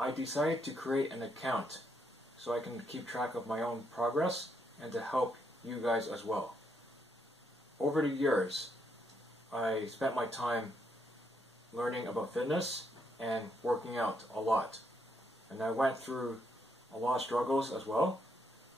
I decided to create an account so I can keep track of my own progress and to help you guys as well. Over the years, I spent my time learning about fitness and working out a lot. And I went through a lot of struggles as well.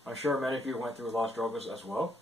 I'm sure many of you went through a lot of struggles as well.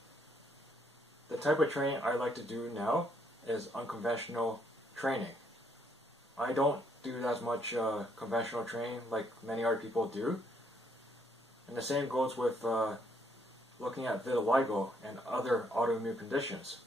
The type of training I like to do now is unconventional training. I don't do as much uh, conventional training like many other people do. And the same goes with uh, looking at vitiligo and other autoimmune conditions.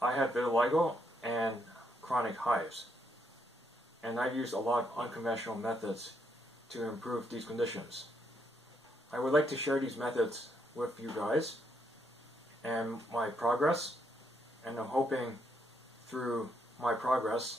I have vitiligo and chronic hives. And I've used a lot of unconventional methods to improve these conditions. I would like to share these methods with you guys and my progress and I'm hoping through my progress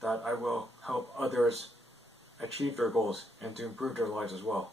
that I will help others achieve their goals and to improve their lives as well.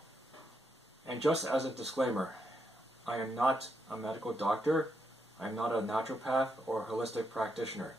And just as a disclaimer, I am not a medical doctor, I am not a naturopath or holistic practitioner.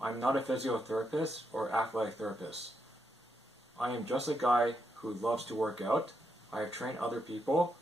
I'm not a physiotherapist or athletic therapist. I am just a guy who loves to work out. I have trained other people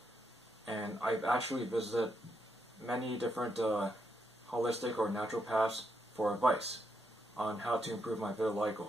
and I've actually visited many different uh, holistic or naturopaths for advice on how to improve my vitiligo.